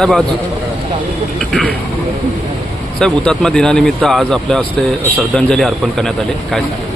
साहेब आज साहेब हुतात्मा दिनानिमित्त आज आपल्या हस्ते श्रद्धांजली अर्पण करण्यात आली. काय सांगा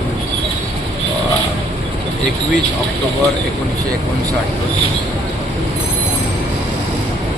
एकवीस ऑक्टोबर एकोणीसशे एकोणसाठ रोजी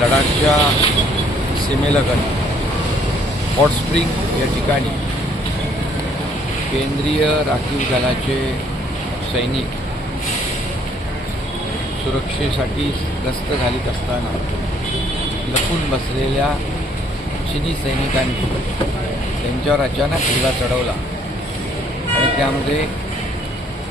लडाखच्या सीमेलगत हॉट स्प्रिंग या ठिकाणी केंद्रीय राखीव दलाचे सैनिक सुरक्षेसाठी गस्त घालीत असताना लपून बसलेल्या चिनी सैनिकांनी त्यांच्यावर अचानक हल्ला चढवला. आणि त्यामध्ये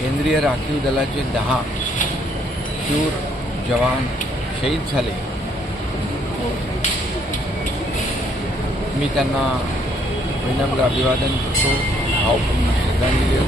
केंद्रीय राखीव दलाचे दहा शूर जवान शहीद झाले. मी त्यांना विनम्र अभिवादन करतो भावपूर्ण श्रद्धांजली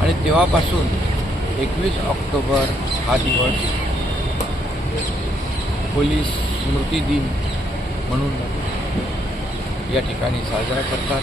आणि तेव्हापासून एकवीस ऑक्टोबर हा दिवस पोलीस स्मृती दिन म्हणून या ठिकाणी साजरा करतात.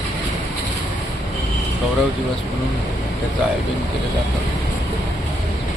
गौरव दिवस म्हणून त्याचं आयोजन केलं जातं.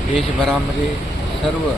देशभरामध्ये सर्व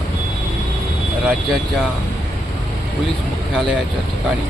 राज्याच्या पोलीस मुख्यालयाच्या ठिकाणी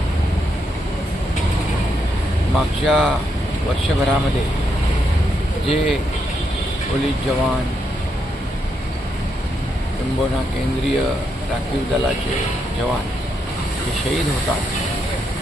मागच्या वर्षभरामध्ये जे पोलीस जवान किंबोना केंद्रीय राखीव दलाचे जवान जे शहीद होतात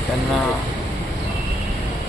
त्यांना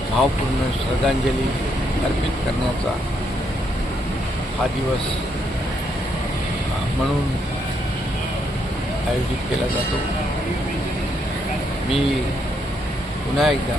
भावपूर्ण श्रद्धांजली अर्पित करण्याचा हा दिवस म्हणून आयोजित केला जातो. मी पुन्हा एकदा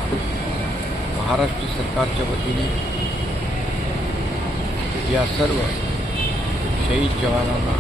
महाराष्ट्र सरकारच्या वतीने या सर्व शहीद जवानांना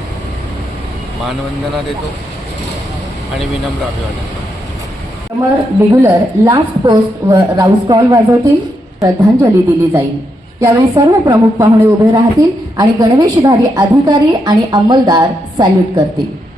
मानवंदना देतो. आणि विनम्र अभिवादन. रेग्युलर लास्ट पोस्ट व राऊस कॉल वाजवतील श्रद्धांजली दिली जाईल. यावेळी सर्व प्रमुख पाहुणे उभे राहतील आणि गणवेशधारी अधिकारी आणि अंमलदार सॅल्यूट करतील.